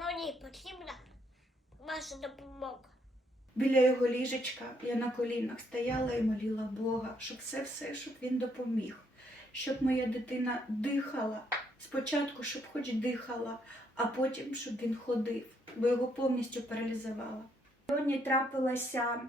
Мені потрібна ваша допомога. Біля його ліжечка я на колінах стояла і моліла Бога, щоб все все, щоб він допоміг, щоб моя дитина дихала. Спочатку, щоб хоч дихала, а потім, щоб він ходив, бо його повністю паралізувала. Сьогодні трапилася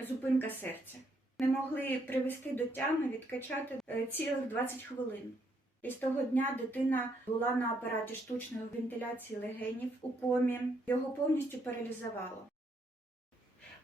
зупинка серця. Не могли привести до тями, відкачати е, цілих 20 хвилин. І з того дня дитина була на апараті штучної вентиляції легенів у комі. Його повністю паралізувало.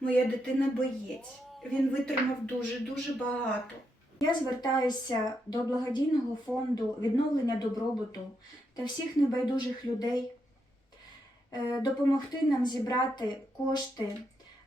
Моя дитина боєць. Він витримав дуже-дуже багато. Я звертаюся до благодійного фонду відновлення добробуту та всіх небайдужих людей е, допомогти нам зібрати кошти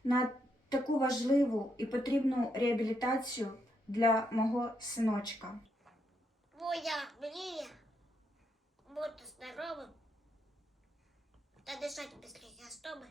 на таку важливу і потрібну реабілітацію для мого синочка. Моя мрія бути здоровим та дишати без хрестоми